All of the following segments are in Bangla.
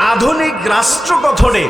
আধুনিক রাষ্ট্র গঠনে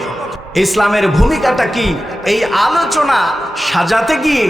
ইসলামের ভূমিকাটা কি? এই আলোচনা সাজাতে গিয়ে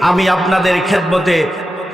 আমি আপনাদের খেদমতে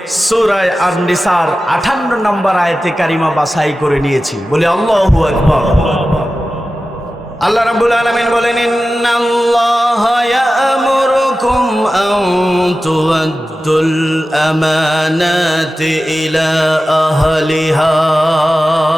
সুরায় আর নিসার আঠান্ন নম্বর আয়তে কারিমা বাছাই করে নিয়েছি। বলে, আল্লাহু আকবার। আল্লাহ রাব্বুল আলামিন বলেন, ইন্নাল্লাহা ইয়ামুরুকুম আন তুআদ্দুল আমানাতি ইলা আহলিহা।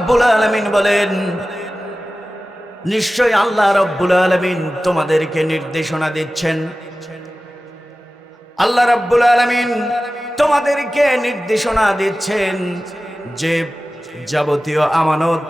রাব্বুল আলামিন বলেন, নিশ্চয় আল্লাহ রাব্বুল আলামিন তোমাদেরকে নির্দেশনা দিচ্ছেন। আল্লাহ রাব্বুল আলামিন তোমাদেরকে নির্দেশনা দিচ্ছেন যে যাবতীয় আমানত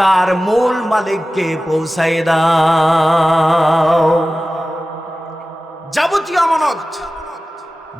তার মূল মালিককে পৌঁছাই দাও। যাবতীয় আমানত,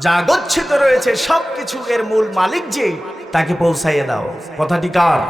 যা গচ্ছিত রয়েছে, সবকিছু এর মূল মালিক যে তাকে পৌঁছাইয়ে দাও। কথাটি কার?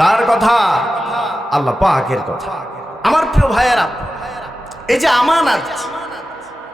কার কথা? আল্লাহ পাকের কথা। আমার প্রিয় ভাইয়েরা, এই যে আমানত,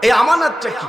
এই আমানতটা কি?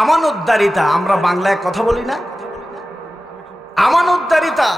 আমানতদারিতা, আমরা বাংলায় কথা বলি না? আমানতদারিতা,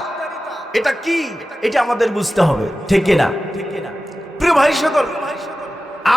এটা কি? এটা আমাদের বুঝতে হবে, ঠিক না? প্রিয় ভাই সকল,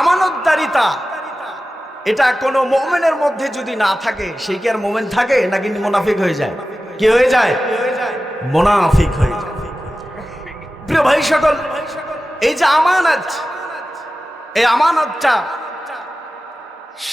আমানতদারিতা, এটা কোনো মোমেনের মধ্যে যদি না থাকে সেই কি আর মোমেন থাকে নাকি মোনাফিক হয়ে যায়? কি হয়ে যায়? মোনাফিক হয়ে যায়। প্রিয় ভাই সকল, এই যে আমানত, এই আমানতটা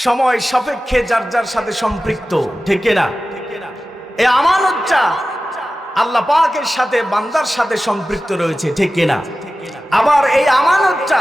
সময় সাপেক্ষে যার যার সাথে সম্পৃক্ত, ঠিক না এই আমানতটা আল্লাহ পাকের সাথে, বান্দার সাথে সম্পৃক্ত রয়েছে, ঠিক কিনা? আবার এই আমানতটা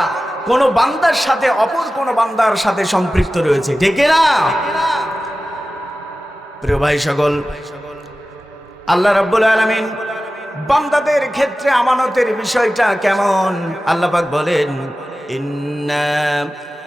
কোন বান্দার সাথে, অপর কোন বান্দার সাথে সম্পৃক্ত রয়েছে, ঠিক না প্রিয় ভাই সকল আল্লাহ রাব্বুল আলামিন বান্দাদের ক্ষেত্রে আমানতের বিষয়টা কেমন আল্লাহ পাক বলেন ইন্না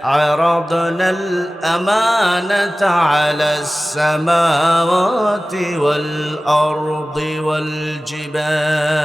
عرضنا الأمانة على السماوات والأرض والجبال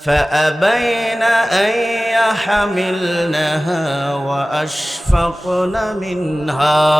فأبين أن يحملنها وأشفقن منها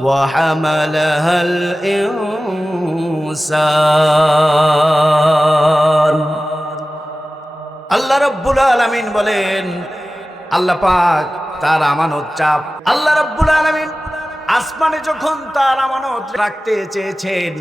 وحملها الإنسان আল্লাহ রব্বুল আলামিন বলেন, আল্লাহ পাক তার আমানত চাপ। আল্লাহ রব্বুল আলামিন আসমানে যখন তার আমানত রাখতে চেয়েছেন,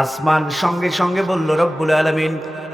আসমান সঙ্গে সঙ্গে বলল, রব্বুল আলামিন,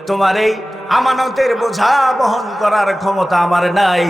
তোমার এই আমানতের বোঝা বহন করার ক্ষমতা আমার নাই।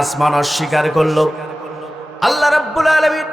আসমান অস্বীকার করল। আল্লাহ রাব্বুল আলামিন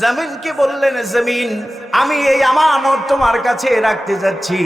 জমিনকে বললেন, জমিন, আমি এই আমানত তোমার কাছে রাখতে যাচ্ছি।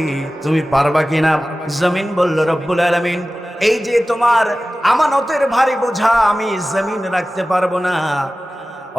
তুমি পারবা কিনা? জমিন বলল, রব্বুল আলামিন, এই যে তোমার আমানতের ভারী বোঝা, আমি জমিন রাখতে পারব না।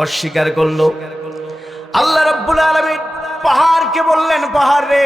অস্বীকার করল। আল্লাহ রব্বুল আলামিন পাহাড়কে বললেন, পাহাড় রে,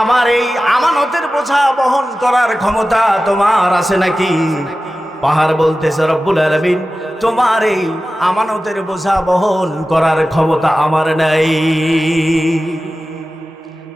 আমার এই আমানতের বোঝা বহন করার ক্ষমতা তোমার আছে নাকি? পাহাড় বলতেছে, রব্বুল আলামিন, তোমার এই আমানতের বোঝা বহন করার ক্ষমতা আমার নাই।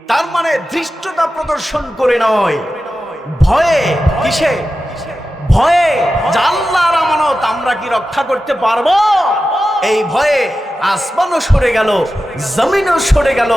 তার মানে ধৃষ্টতা প্রদর্শন করে নয়। ভয়ে, কিসে? ভয়ে যে আল্লাহর আমানত আমরা কি রক্ষা করতে পারব? এই ভয়ে আসমানও সরে গেল, জমিনও সরে গেল,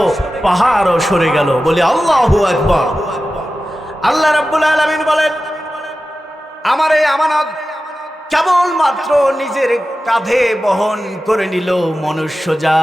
পাহাড়ও সরে গেল। বলে, আল্লাহু আকবার। আল্লাহ রাব্বুল আলামিন বলেন, আমার এই আমানত কেবলমাত্র নিজের কাঁধে বহন করে নিল মনুষ্য যা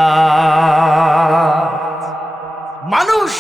মানুষ,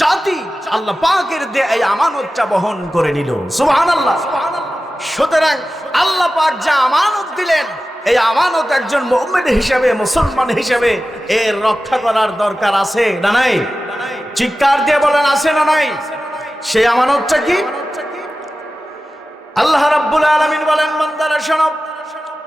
জাতি, আল্লাহ পাকের এই আমানতটা বহন করে নিল। সুবহানাল্লাহ। সুতরাং আল্লাহ পাক যা আমানত দিলেন, এই আমানত একজন মুমিন হিসেবে, মুসলমান হিসেবে এর রক্ষা করার দরকার আছে না নাই? চিৎকার দিয়ে বলেন, আছে না নাই? সেই আমানতটা কি? আল্লাহ রাব্বুল আলামিন বলেন বান্দারা শোনো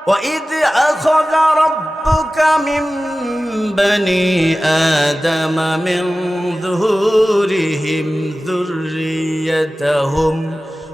وإذ أخذ ربك من بني آدم من ظهورهم ذريتهم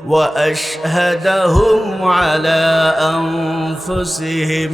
وأشهدهم على أنفسهم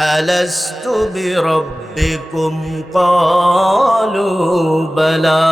ألست بربكم قالوا بلى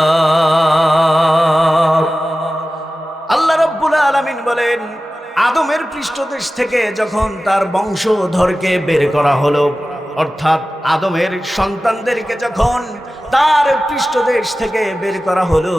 আল্লাহ রব্বুল আলামিন বলেন আদমের পৃষ্ঠদেশ থেকে যখন তার বংশধরকে বের করা হলো, অর্থাৎ আদমের সন্তানদেরকে যখন তার পৃষ্ঠদেশ থেকে বের করা হলো,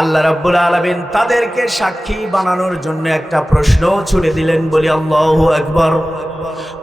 আল্লাহ রাব্বুল আলামিন তাদেরকে সাক্ষী বানানোর জন্য একটা প্রশ্ন ছুড়ে দিলেন বলি আল্লাহ একবার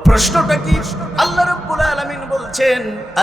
প্রশ্নটা কি? আল্লাহ রাব্বুল আলামিন বলছেন,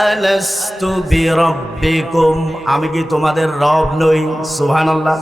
আলাস্তু বিরাব্বিকুম? আমি কি তোমাদের রব নই? সুবহানাল্লাহ।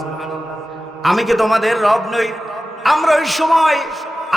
আমি কি তোমাদের রব নই? আমরা ওই সময়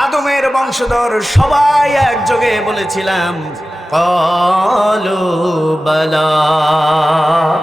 আদমের বংশধর সবাই একযোগে বলেছিলাম।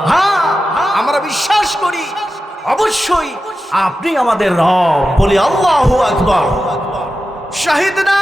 হ্যাঁ আমরা বিশ্বাস করি, অবশ্যই আপনি আমাদের রব, বলি আল্লাহ আকবর শাহিদ না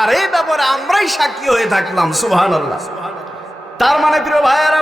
আর এই ব্যাপারে আমরাই সাক্ষী হয়ে থাকলাম সুবহান আল্লাহ তার মানে প্রিয় ভাইয়ারা,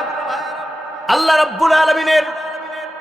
আল্লাহ রাব্বুল আলমিনের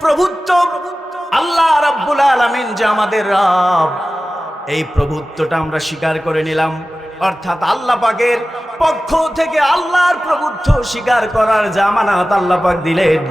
প্রভুত্ব আল্লাহ রাব্বুল আলামিন যে আমাদের রব, এই প্রভুত্বটা আমরা স্বীকার করে নিলাম। অর্থাৎ আল্লাহ পাকের পক্ষ থেকে আল্লাহর প্রভুত্ব স্বীকার করার যে আমানত আল্লাহ পাক দিলেন।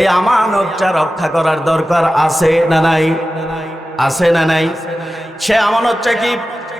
এই আমানতটা রক্ষা করার দরকার আছে না নাই? আছে না নাই? সে আমানতটা কি?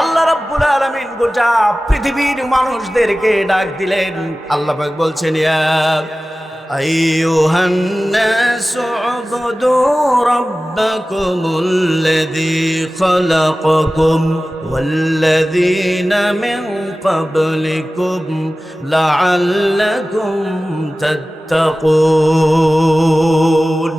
আল্লাহ রাব্বুল আলামিন গোটা পৃথিবীর মানুষদেরকে ডাক দিলেন। আল্লাহ পাক বলছেন, ইয়া أيها الناس اعبدوا ربكم الذي خلقكم والذين من قبلكم لعلكم تتقون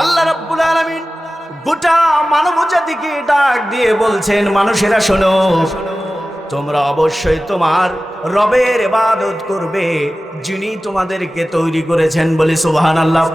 আল্লাহ রাব্বুল আলামিন গোটা মানব জাতিকে ডাক দিয়ে বলছেন মানুষেরা শোনো তোমরা অবশ্যই তোমার রবের ইবাদত করবে, যিনি তোমাদেরকে তৈরি করেছেন বলে সুবহান আল্লাহ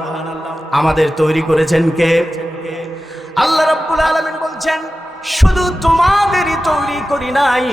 আমাদের তৈরি করেছেন কে? আল্লাহ রাব্বুল আলামিন বলছেন, শুধু তোমাদেরই তৈরি করি নাই,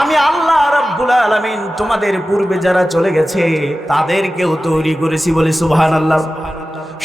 আমি আল্লাহ রাব্বুল আলামিন তোমাদের পূর্বে যারা চলে গেছে, তাদেরকেও তৈরি করেছি বলে সুবহান আল্লাহ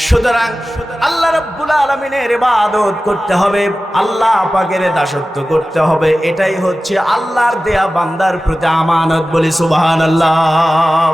সুতরাং আল্লাহ রাব্বুল আলামিনের ইবাদত করতে হবে, আল্লাহ পাকের দাসত্ব করতে হবে। এটাই হচ্ছে আল্লাহর দেয়া বান্দার প্রতি আমানত বলে সুবহানাল্লাহ।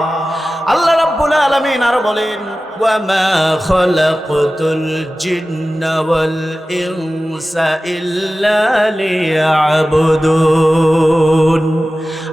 আল্লাহ রাব্বুল আলামিন আর বলেন ওয়া মা খালাকতুল জিন্না ওয়াল ইনসা ইল্লা লিয়াবুদুন।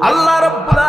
আল্লাহ রাব্বুল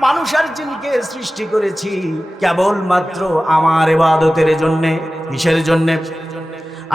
আমি মানুষ আর জিনকে সৃষ্টি করেছি কেবলমাত্র আমার ইবাদতের জন্য কিসের জন্য।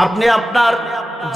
আপনি আপনার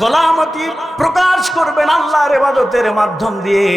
গোলামতি প্রকাশ করবেন আল্লাহর ইবাদতের মাধ্যম দিয়ে।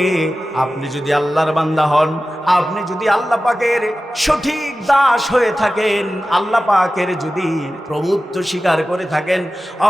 আপনি যদি আল্লাহর বান্দা হন, আপনি যদি আল্লাহ পাকের সঠিক দাস হয়ে থাকেন, আল্লাহ পাকের যদি প্রভুত্ব স্বীকার করে থাকেন,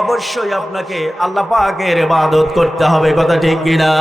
অবশ্যই আপনাকে আল্লাহ পাকের ইবাদত করতে হবে, কথা ঠিক কিনা?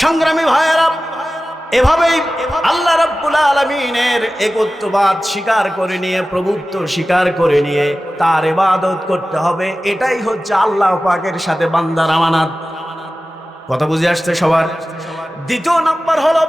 সংগ্রামী ভাইয়েরা এভাবেই আল্লাহ রাব্বুল আলামিনের একত্ববাদ স্বীকার করে নিয়ে, প্রভুত্ব স্বীকার করে নিয়ে তার ইবাদত করতে হবে। এটাই হচ্ছে আল্লাহ পাকের সাথে বান্দার আমানাত। কথা বুঝে আসছে সবার? দ্বিতীয় নাম্বার হলো,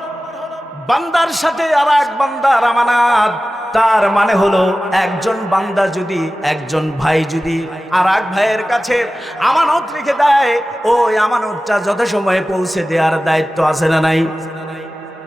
বান্দার সাথে আর এক বান্দার আমানাত। তার মানে হলো, একজন বান্দা যদি, একজন ভাই যদি আর এক ভাইয়ের কাছে আমানত রেখে দেয়, ওই আমানতটা যথাসময়ে পৌঁছে দেওয়ার দায়িত্ব আছে না নাই?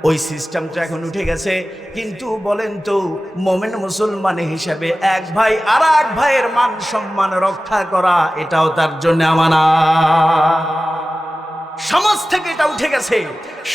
ওই সিস্টেমটা এখন উঠে গেছে। কিন্তু বলেন তো, মোমেন মুসলমান হিসেবে এক ভাই আর এক ভাইয়ের মান সম্মান রক্ষা করা, এটাও তার জন্য আমানা সমাজ থেকে এটা উঠে গেছে।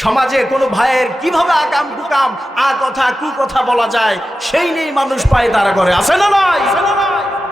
সমাজে কোনো ভাইয়ের কীভাবে আকাম কুকাম, আ কথা, কু কথা বলা যায়, সেই নেই মানুষ পায় তারা করে। আছে না নয়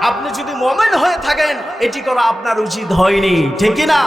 আপনি যদি মোমেন হয়ে থাকেন, এটি করা আপনার উচিত হয়নি। ঠিক না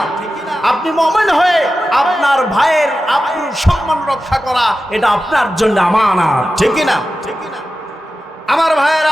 আপনি মোমেন হয়ে আপনার ভাইয়ের আপনার সম্মান রক্ষা করা, এটা আপনার জন্য আমানা ঠিক কি না? আমার ভাইয়ের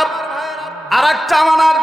আর একটা আমানার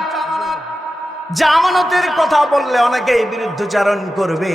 যে আমানতের কথা বললে অনেকেই বিরুদ্ধচারণ করবে।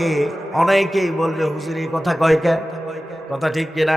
অনেকেই বলবে, হুজুর, এই কথা কয় কে? কথা ঠিক কিনা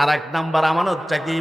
আর এক নাম্বার আমানতটা কি?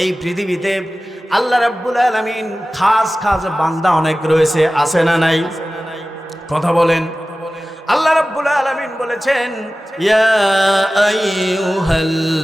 এই পৃথিবীতে আল্লাহ রাব্বুল আলামিন খাস খাস বান্দা অনেক রয়েছে, আছে না নাই? কথা বলেন। আল্লাহ রাব্বুল আলামিন বলেছেন ইয়া আইয়ুহাল্লাযীনা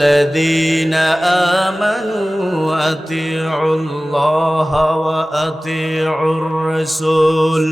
আমানু আতিউল্লাহ ওয়া আতিউর রাসূল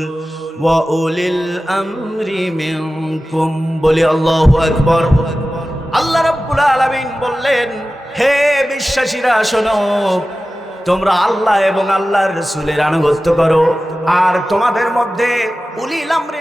ওয়া উলিল আমরি মিনকুম। বলি আল্লাহু আকবার। আল্লাহ রাব্বুল আলামিন বললেন হে বিশ্বাসীরা শোনো তোমরা আল্লাহ এবং আল্লাহর রসুলের আনুগত্য করো। আর তোমাদের মধ্যে উলিল আমরে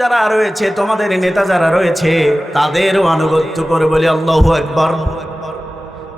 যারা রয়েছে, তোমাদের নেতা যারা রয়েছে, তাদেরও আনুগত্য করে বলি আল্লাহু আকবার।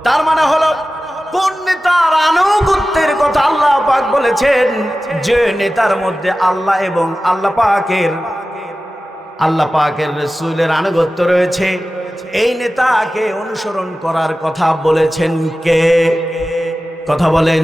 তার মানে হলো, কোন নেতার আনুগত্যের কথা আল্লাহ পাক বলেছেন, যে নেতার মধ্যে আল্লাহ এবং আল্লাহ পাকের আল্লাহ পাকের রসুলের আনুগত্য রয়েছে। এই নেতাকে অনুসরণ করার কথা বলেছেন কে? কথা বলেন।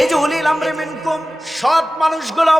এই যে উলিল আমরে মিনকুম, সৎ মানুষগুলো,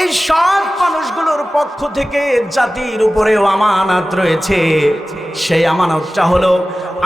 এই সৎ মানুষগুলোর পক্ষ থেকে জাতির উপরেও আমানত রয়েছে। সেই আমানতটা হলো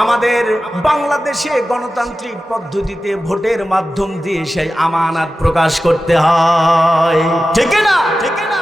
আমাদের বাংলাদেশে গণতান্ত্রিক পদ্ধতিতে ভোটের মাধ্যম দিয়ে সেই আমানত প্রকাশ করতে হয়। ঠিক না? ঠিক না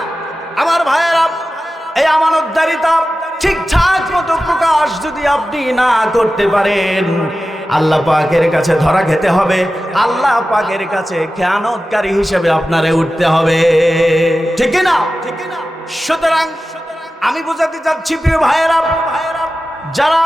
আমার ভাইয়েরা, এই আমানতদারিতা ঠিকঠাক মতো প্রকাশ যদি আপনি না করতে পারেন আল্লাহ পাকের কাছে ধরা খেতে হবে। আল্লাহ পাকের কাছে খেয়ানতকারী হিসেবে আপনারে উঠতে হবে। ঠিক না ঠিক না সুতরাং আমি বোঝাতে চাচ্ছি, প্রিয় ভাইয়েরা ভাইয়েরা যারা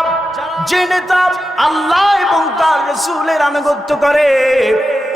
যে নেতা আল্লাহ এবং তার রসুলের আনুগত্য করে,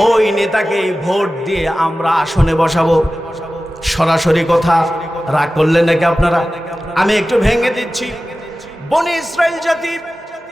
ওই নেতাকে ভোট দিয়ে আমরা আসনে বসাবো। সরাসরি কথা রাগ করলেন নাকি আপনারা? আমি একটু ভেঙে দিচ্ছি। বনে ইসরায়েল জাতি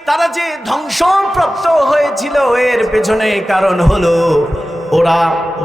তারা যে ধ্বংসপ্রাপ্ত হয়েছিল, এর পেছনে কারণ হলো, ওরা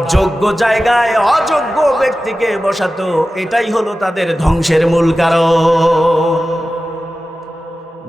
যোগ্য জায়গায় অযোগ্য ব্যক্তিকে বসাতো। এটাই হলো তাদের ধ্বংসের মূল কারণ।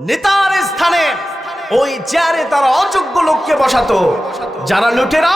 নেতার স্থানে ওই চেয়ারে তারা অযোগ্য লোককে বসাতো। যারা লুটেরা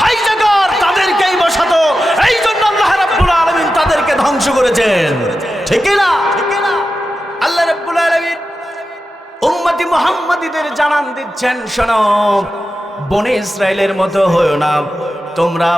হাইজাগার তাদেরকেই বসাতো। এই জন্য আল্লাহ রাব্বুল আলামিন তাদেরকে ধ্বংস করেছেন। ঠিক না ঠিক না? উম্মতি মুহাম্মাদীদের জানান দিচ্ছেন, শোনো। বনে ইসরায়েলের মতো হয়েও না। তোমরা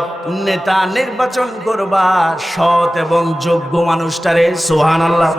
নেতা নির্বাচন করবা, সৎ এবং যোগ্য মানুষটারে সোহান আল্লাহ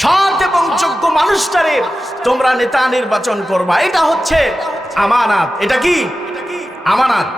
সৎ এবং যোগ্য মানুষটারে তোমরা নেতা নির্বাচন করবা। এটা হচ্ছে আমানাত। এটা কি? আমানাত।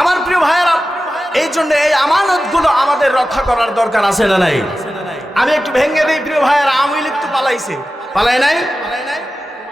আমার প্রিয় ভাইয়েরা, এই জন্য এই আমানতগুলো আমাদের রক্ষা করার দরকার আছে না নাই? আমি একটু ভেঙে দিই, প্রিয় ভাইয়েরা, আওয়ামী তো পালাইছে। পালাই নাই?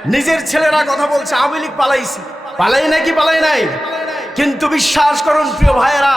নিজের ছেলেরা কথা বলছে, আওয়ামী লীগ পালাইছে। পালাই নাকি পালাই নাই? কিন্তু বিশ্বাস করুন, প্রিয় ভাইয়েরা,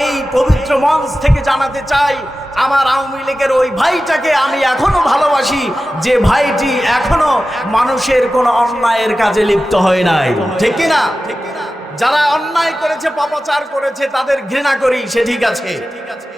এই পবিত্র মঞ্চ থেকে জানাতে চাই, আমার আওয়ামী লীগের ওই ভাইটাকে আমি এখনও ভালোবাসি, যে ভাইটি এখনও মানুষের কোনো অন্যায়ের কাজে লিপ্ত হয় নাই। ঠিক না? যারা অন্যায় করেছে, পাপাচার করেছে, তাদের ঘৃণা করি, সে ঠিক আছে।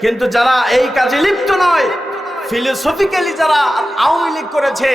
কিন্তু যারা এই কাজে লিপ্ত নয় ফিলোসফিক্যালি যারা আওয়ামী লীগ করেছে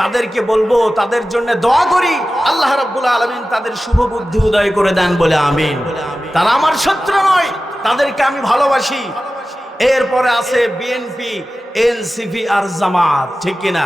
তাদেরকে বলব, তাদের জন্য দোয়া করি। আল্লাহ রাব্বুল আলামিন তাদের শুভ বুদ্ধি উদয় করে দেন বলে আমিন। তারা আমার শত্রু নয়, তাদেরকে আমি ভালোবাসি। এরপরে আছে বিএনপি এনসিপি আর জামাত। ঠিক কিনা?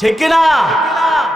ঠিক কিনা?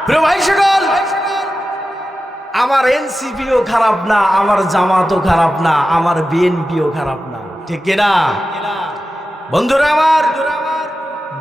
প্রিয় ভাই সকল, আমার এনসিপিও খারাপ না, আমার জামাতও খারাপ না, আমার বিএনপিও খারাপ না। ঠিক কিনা? বন্ধুরা আমার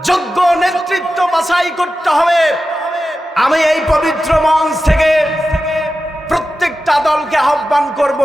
যোগ্য নেতৃত্ব বাছাই করতে হবে। আমি এই পবিত্র মঞ্চ থেকে প্রত্যেকটা দলকে আহ্বান করব।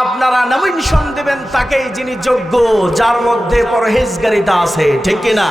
আপনারা নমিনেশন দেবেন তাকে যিনি যোগ্য, যার মধ্যে পরহেজগারিতা আছে, ঠিক কিনা?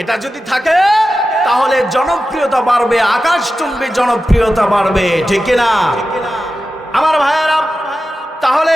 এটা যদি থাকে, তাহলে জনপ্রিয়তা বাড়বে আকাশ চুম্বি জনপ্রিয়তা বাড়বে, ঠিক কিনা? আমার ভাইয়েরা, তাহলে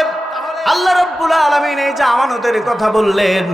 আল্লাহ রব্বুল আলমিন এই যে আমানতের কথা বললেন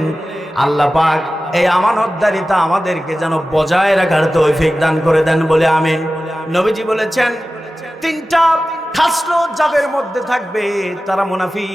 আল্লাহ পাক এই আমানতদারিতা আমাদেরকে যেন বজায় রাখার তৌফিক দান করে দেন বলে আমিন। নবীজি বলেছেন, তিনটা খাসলো যাদের মধ্যে থাকবে তারা মুনাফি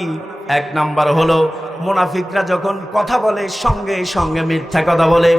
এক নাম্বার হলো, মুনাফিকরা যখন কথা বলে, সঙ্গে সঙ্গে মিথ্যা কথা বলে।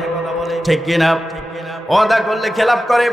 ঠিক কিনা? অদা করলে খেলাপ করে।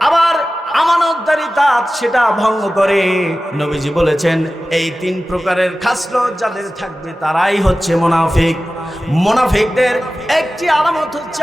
আবার আমানতদারিতা সেটা ভঙ্গ করে। নবীজি বলেছেন, এই তিন প্রকারের যাদের থাকবে তারাই হচ্ছে মোনাফিক। মোনাফিকদের একটি হচ্ছে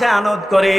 খেয়ানত করে।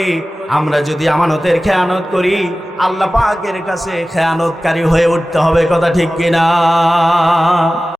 আমরা যদি আমানতের খেয়ানত করি, আল্লাহ পাকের কাছে খেয়ানতকারী হয়ে উঠতে হবে, কথা ঠিক কিনা?